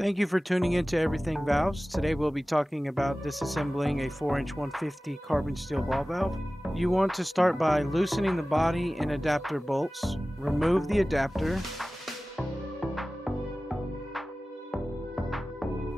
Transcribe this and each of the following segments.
Thank you for tuning in to Everything Valves. Today we'll be talking about disassembling a 4-inch 150 carbon steel ball valve. You want to start by loosening the body and adapter bolts. Remove the adapter.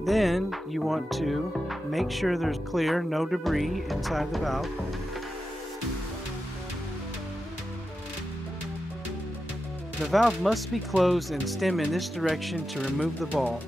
Then you want to make sure there's clear, no debris inside the valve. The valve must be closed and stem in this direction to remove the ball.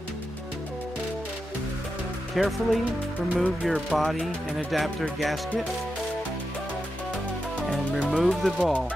Carefully remove your body and adapter gasket and remove the ball.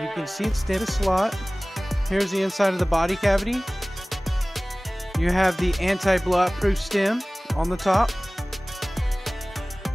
You can see it stem slot. Here's the inside of the body cavity. You have the anti-blowout proof stem on the top.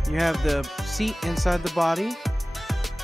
You have the seat inside the body.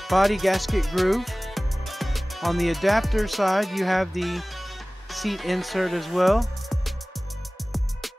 Body gasket groove. On the adapter side, you have the seat insert as well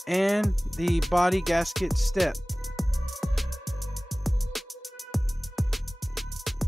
and the body gasket step.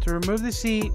To remove the seat,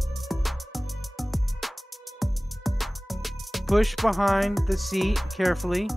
push behind the seat carefully,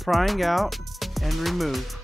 prying out and remove.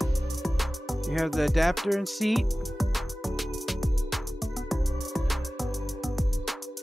You have the adapter and seat,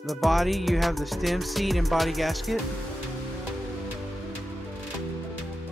the body, you have the stem seat and body gasket,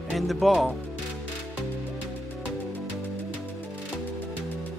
and the ball.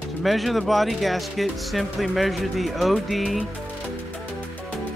To measure the body gasket, simply measure the OD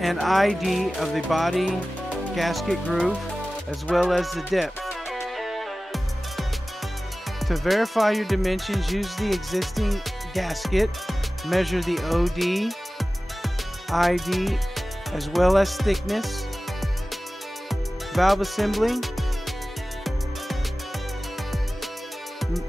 and ID of the body gasket groove as well as the depth. To verify your dimensions, use the existing gasket, measure the OD, ID, as well as thickness. Valve assembling,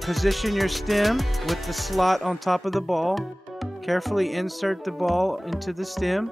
Position your stem with the slot on top of the ball. Carefully insert the ball into the stem.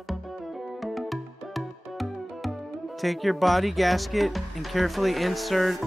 Take your body gasket and carefully insert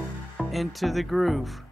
into the groove.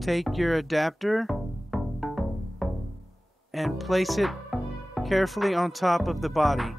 Take your adapter and place it carefully on top of the body.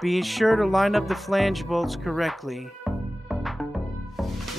Be sure to line up the flange bolts correctly.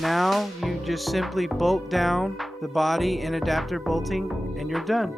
Now you just simply bolt down the body and adapter bolting and you're done.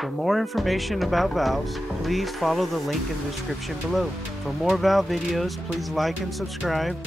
For more information about valves, please follow the link in the description below. For more valve videos, please like and subscribe.